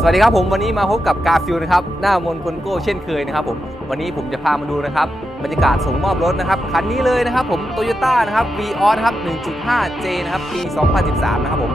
สวัสดีครับผมวันนี้มาพบกับกาฟิลนะครับหน้ามนคนโก้เช่นเคยนะครับผมวันนี้ผมจะพามาดูนะครับบรรยากาศส่งมอบรถนะครับคันนี้เลยนะครับผมโตโยต้านะครับ v ีออนะครับ 1.5J นะครับปี 2013 นะครับผม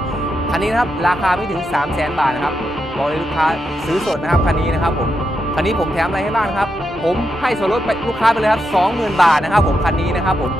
คันนี้นะครับราคาไม่ถึง 3 0 0 0 0 0 บาทนะครับบอกเลยลูกค้าซื้อสดนะครับคันนี้นะครับผมคันนี้ผมแถมอะไรให้บ้างครับ ผมให้ส่วนลดไปลูกค้าไปเลยครับ 20,000 บาทนะครับผมคันนี้นะครับผม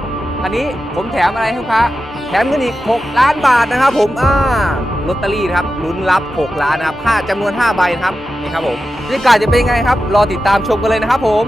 อันนี้ผมแถมอะไรให้ลูกค้าแถมเงินอีก 6 ล้านบาทนะครับ ผมอ่าลอตเตอรี่นะครับลุ้นรับ 6 ล้านนะครับค่าจำนวน 5 ใบนะครับนี่ครับผมบรรยากาศจะเป็นยังไงครับ รอติดตามชมกันเลยนะครับผม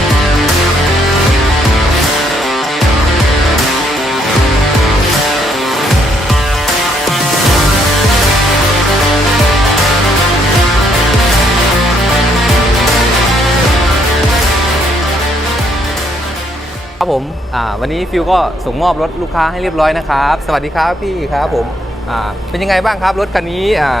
ครับผมอ่าวันนี้ฟิวก็ส่งมอบรถลูกค้าให้เรียบร้อยนะครับ สวัสดีครับพี่ครับผมอ่าเป็นยังไงบ้างครับรถคันนี้อ่า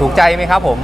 ถูกใจไหมครับผม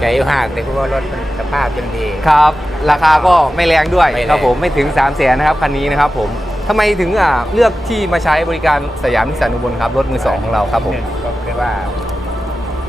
ใจมากเลยเพราะว่ารถมันสภาพยังดีครับ ราคาก็ไม่แรงด้วยไม่แรงครับผมไม่ถึง3 0 0แสนนะครับคันนี้นะครับผมทำไมถึงอ่าเลือกที่มาใช้บริการสยามนิสสันอุบลครับรถมือสองของเราครับผมหนึ่งก็คือว่า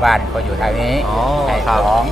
บ้านก็อยู่ทางนี้อ๋อใช่ครับสอง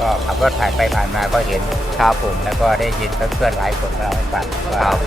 ก็ขับรถผ่านไปผ่านมาก็เห็นครับผมแล้วก็ได้ยินเพื่อนๆหลายคนเราให้ฟังว่าครับ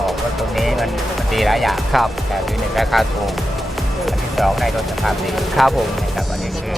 ออกรถตรงนี้มันมันดีหลายอย่างครับ แต่ที่หนึ่งราคาถูกอันที่สองได้รถสภาพดีครับผม นะครับอันนี้คือ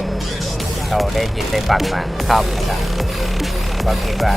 เราได้ยินได้ฟังมาครับนะครับก็คิดว่า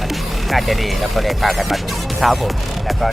มันน่าจะดีแล้วก็ได้พากันมาดูครับผม แล้วก็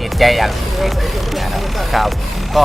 ติดใจอย่างสุดๆนะครับ ครับก็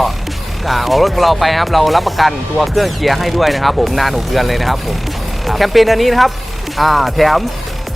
อ่าออกรถของเราไปนะครับ เรารับประกันตัวเครื่องเกียร์ให้ด้วยนะครับ ผมนาน6เดือนเลยนะครับผม แคมเปญอันนี้นะครับอ่าแถม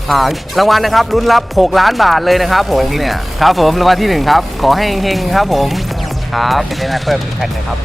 อ่ารางวัลนะครับรุ่นรับ 6 ล้านบาทเลยนะครับผมเนี่ยครับผมรางวัลที่หนึ่งครับ ขอให้เฮงๆครับผมครับจะได้มาเพิ่มอีกคันหนึ่งครับ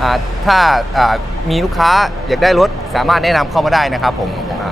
อ่าถ้าอ่ามีลูกค้าอยากได้รถสามารถแนะนำเข้ามาได้นะครับผมอ่า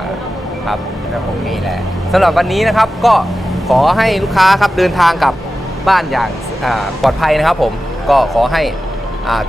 ครับแล้วผมนี่แหละสำหรับวันนี้นะครับก็ขอให้ลูกค้าครับเดินทางกลับบ้านอย่างอ่าปลอดภัยนะครับผมก็ขอให้อ่า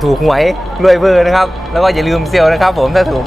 ถูกหวยรวยเบอร์นะครับ แล้วก็อย่าลืมเซลนะครับผมถ้าถูก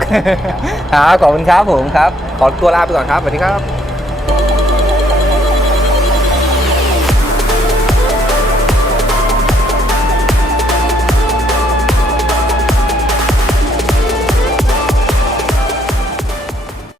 ครับขอบคุณครับผมครับ ขอตัวลาไปก่อนครับสวัสดีครับ